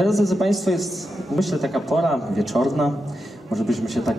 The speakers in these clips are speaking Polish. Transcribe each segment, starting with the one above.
teraz, drodzy Państwo, jest myślę taka pora wieczorna. Może byśmy się tak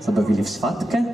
zabawili w swatkę?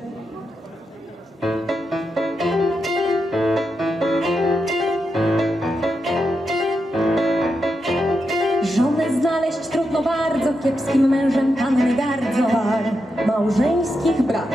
Żonę znaleźć trudno bardzo, kiepskim mężem panny gardzą. par małżeńskich brak.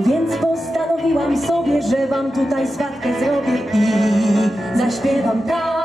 Więc postanowiłam sobie, że wam tutaj swatkę zrobię i zaśpiewam tak.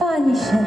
Pani się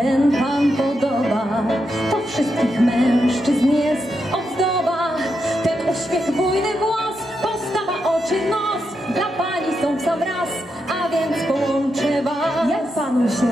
ten pan podoba, to wszystkich mężczyzn jest ozdoba. Ten uśmiech, bujny włos, postawa, oczy, nos, dla pani są w sam raz, a więc połączę was. Jak panu się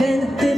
ten typ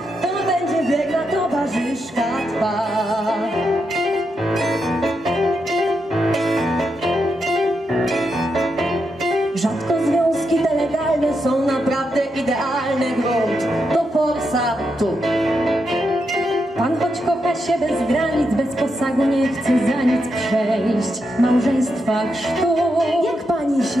się bez granic, bez posagu nie chce za nic przejść. Małżeństwa chrztu. Jak pani się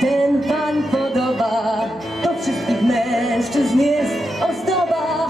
ten pan podoba? To wszystkich mężczyzn jest ozdoba.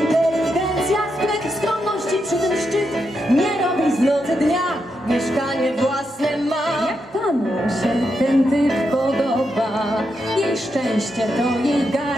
Inteligencja, spryt, skromności przy tym szczyt. Nie robi z nocy dnia, mieszkanie własne ma. Jak panu się ten typ podoba? Jej szczęście to jej garderoba.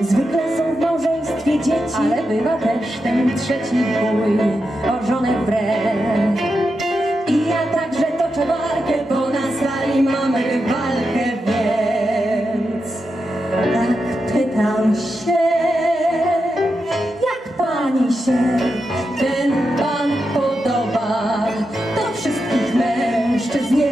Zwykle są w małżeństwie dzieci, Ale bywa też ten trzeci bój o żonę wre.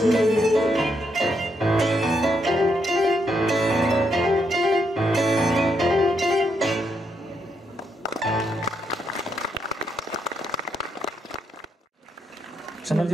Szanowni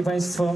Państwo,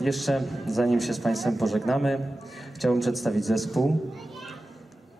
jeszcze zanim się z Państwem pożegnamy, chciałbym przedstawić zespół.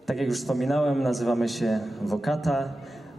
Tak jak już wspominałem, nazywamy się Wokata,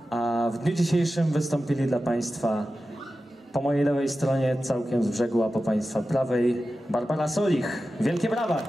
a w dniu dzisiejszym wystąpili dla Państwa po mojej lewej stronie, całkiem z brzegu, a po Państwa prawej, Barbara Solich. Wielkie brawa!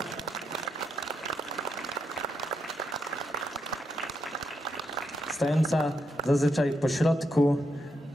Stojąca zazwyczaj po środku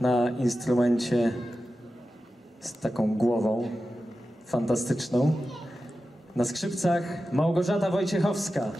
na instrumencie z taką głową fantastyczną. Na skrzypcach Małgorzata Wojciechowska.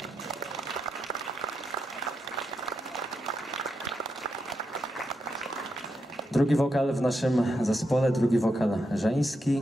Drugi wokal w naszym zespole, drugi wokal żeński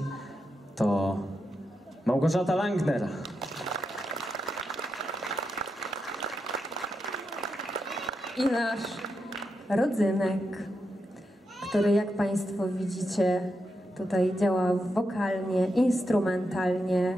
to Małgorzata Langner. I nasz rodzynek, który jak Państwo widzicie tutaj działa wokalnie, instrumentalnie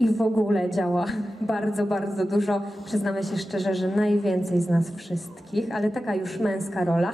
i w ogóle działa bardzo, bardzo dużo. Przyznamy się szczerze, że najwięcej z nas wszystkich, ale taka już męska rola.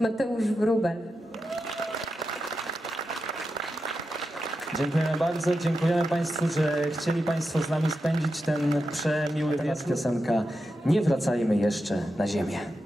Mateusz Wrubel. Dziękujemy bardzo, dziękujemy Państwu, że chcieli Państwo z nami spędzić ten przemiły wieczór. Piosenka Nie wracajmy jeszcze na ziemię.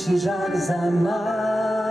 Żar za majem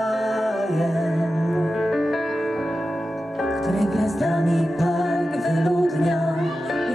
Której gwiazdami park wyludnia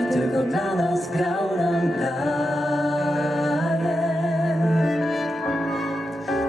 I tylko dla nas grał nam grajem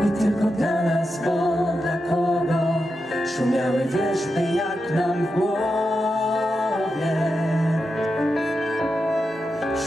I tylko dla nas, bo dla kogo Szumiały wierzby jak nam w głowie.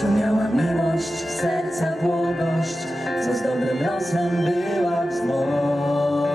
Szumiała miłość, serca błogość, tym była w zmowie.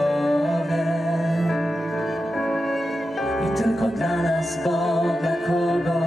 I tylko dla nas, bo dla kogo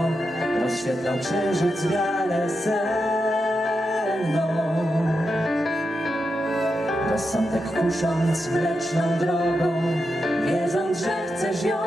Rozświetlał księżyc wiarę senną Rozsądek kusząc mleczną drogą Wiedząc, że chcesz ją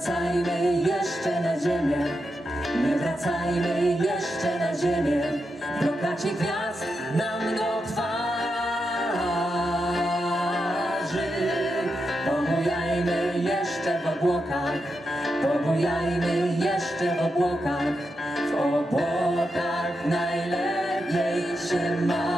wracajmy jeszcze na ziemię, nie wracajmy jeszcze na ziemię. W brokacie gwiazd nam do twarzy. Pobujajmy jeszcze w obłokach, pobujajmy jeszcze w obłokach. W obłokach najlepiej się marzy.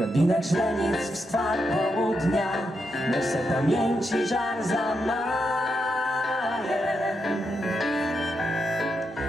Głębinach źrenic w skwar południa Niosę pamięci żar za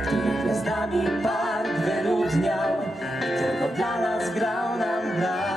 Który gwiazdami park wyludniał I tylko dla nas grał nam graje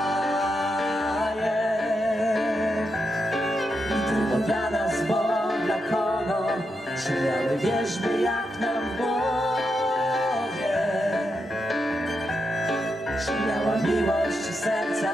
I tylko dla nas, bo dla kogo? Szumiały wierzby jak nam w głowie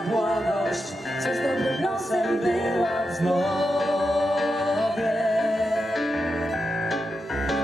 błogość, co z dobrym losem była w zmowie.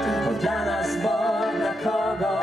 Tylko dla nas, bo dla kogo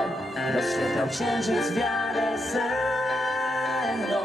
rozświetlał księżyc wiarę senną.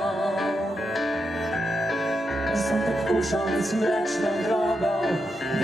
Sątek kusząc mleczną drogą,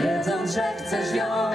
wiedząc, że chcesz ją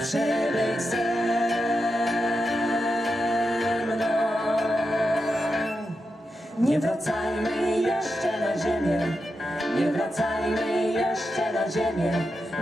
przebyć ze wracajmy jeszcze na ziemię, nie wracajmy jeszcze na ziemię.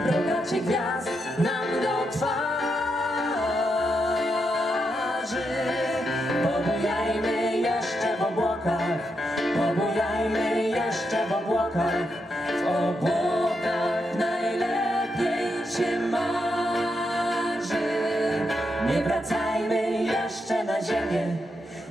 W rogacie gwiazd nam do twarzy.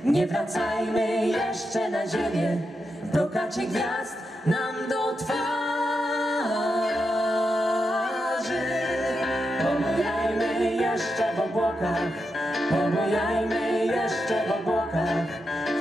Nie wracajmy jeszcze na ziemię. W brokacie gwiazd nam do twarzy. Pobujajmy jeszcze w obłokach, pobujajmy jeszcze w obłokach.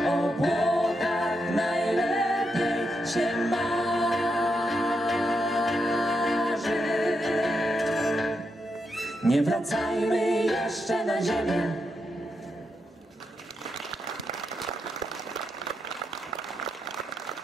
W obłokach najlepiej się marzy. Nie wracajmy jeszcze na ziemię.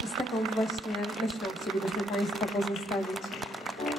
I z taką właśnie myślą chcielibyśmy Państwa pozostawić.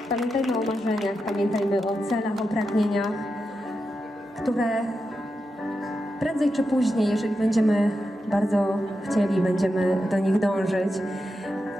Pamiętajmy o marzeniach, pamiętajmy o celach, o pragnieniach, które prędzej czy później, jeżeli będziemy bardzo chcieli, będziemy do nich dążyć,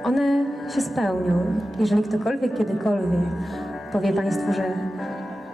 one się spełnią. Jeżeli ktokolwiek kiedykolwiek powie Państwu, że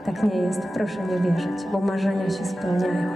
tak nie jest, proszę nie wierzyć, bo marzenia się spełniają.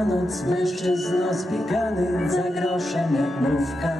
Dobranoc mężczyzno zbiegany za groszem jak mrówka.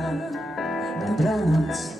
Dobranoc,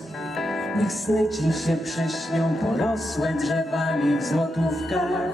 niech sny ci się przyśnią porosłe drzewami w złotówkach.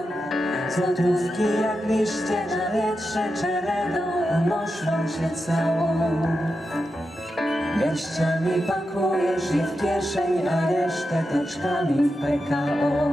Złotówki jak liście na wietrze czeredą unoszą się całą. Garściami pakujesz je w kieszeń, a resztę teczkami w PKO.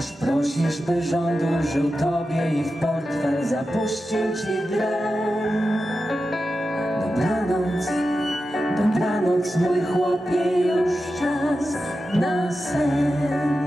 Aż prosisz, by rząd użył tobie i w portfel zapuścił ci grę. Dobranoc, dobranoc, mój chłopie, już czas na sen.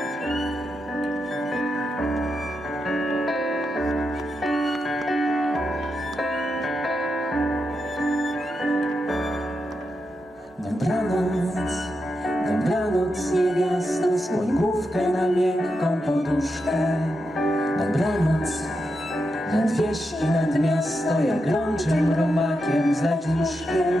grączym rumakiem zleć łóżkiem.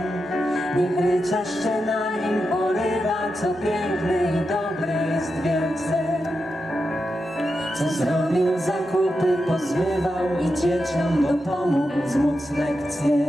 Niech rycerz cię na nim porywa, co piękny i dobry jest wielce. Co zrobił zakupy, pozmywał i dzieciom dopomógł zmóc lekcje.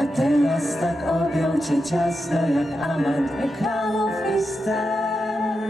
A teraz tak objął cię ciasno jak amant ekranów i scen.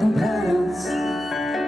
Dobranoc,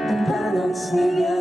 dobranoc niewiasto,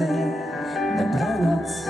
tacy. Dobranoc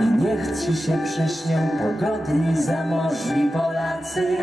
i niech ci się przyśnią pogodni, zamożni Polacy,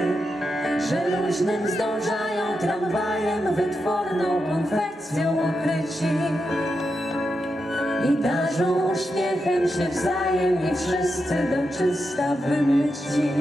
że luźnym zdążają tramwajem wytworną konfekcją ukryci. I darzą uśmiechem się wzajem i wszyscy do czysta wymyci.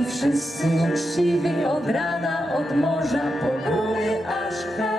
I wszyscy uczciwi od rana, od morza po góry aż her.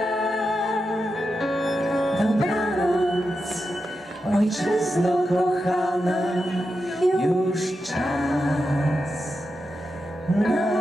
Ojczyzno kochana, już czas na.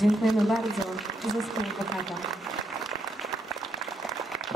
Dziękujemy bardzo. Zespół Wokata.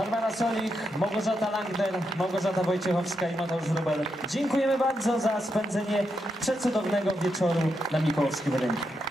Barbara Solik, Małgorzata Langner, Małgorzata Wojciechowska i Mateusz Wróbel. Dziękujemy bardzo za spędzenie przecudownego wieczoru na Mikołowskim Rynku.